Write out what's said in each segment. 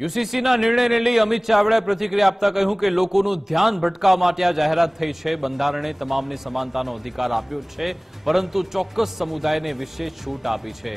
યુસીસીના નિર્ણયને લઈ અમિત ચાવડાએ પ્રતિક્રિયા આપતા કહ્યું કે લોકોનું ધ્યાન ભટકાવવા માટે આ જાહેરાત થઈ છે. બંધારણે તમામને સમાનતાનો અધિકાર આપ્યો છે, પરંતુ ચોક્કસ સમુદાયને વિશેષ છૂટ આપી છે.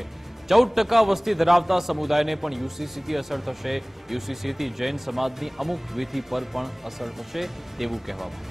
ચૌદ ટકા વસ્તી ધરાવતા સમુદાયને પણ યુસીસીથી અસર થશે. યુસીસીથી જૈન સમાજની અમુક વિધિ પર પણ અસર થશે તેવું કહેવામાં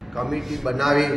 કમિટી બનાવી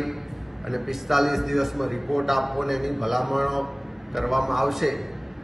અને પિસ્તાલીસ દિવસમાં રિપોર્ટ આપવો ને એની ભલામણો કરવામાં આવશે.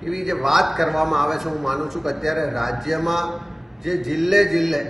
એવી જે વાત કરવામાં આવે છે, હું માનું છું કે અત્યારે રાજ્યમાં જે જિલ્લે જિલ્લે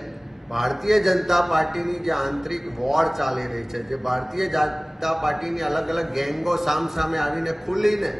ભારતીય જનતા પાર્ટીની જે આંતરિક વોર ચાલી રહી છે, જે ભારતીય જનતા પાર્ટીની અલગ અલગ ગેંગો સામસામે આવીને ખુલીને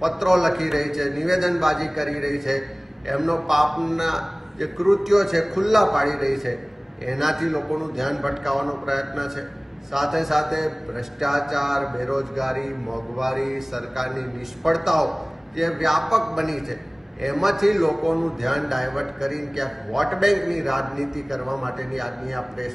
પત્રો લખી રહી છે, નિવેદનબાજી કરી રહી છે, એમનો પાપના જે કૃત્યો છે, ખુલ્લા પાડી રહી છે, એનાથી લોકોનું ધ્યાન ભટકાવવાનો પ્રયત્ન છે. સાથે સાથે ભ્રષ્ટાચાર, બેરોજગારી, મોંઘવારી, સરકારની નિષ્ફળતાઓ જે વ્યાપક બની છે, એમાંથી લોકોનું ધ્યાન ડાયવર્ટ કરીને ક્યાંક વોટ બેંકની રાજનીતિ કરવા માટેની આજની આ પ્રેસ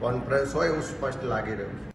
કોન્ફરન્સ હોય એવું સ્પષ્ટ લાગી રહ્યું છે.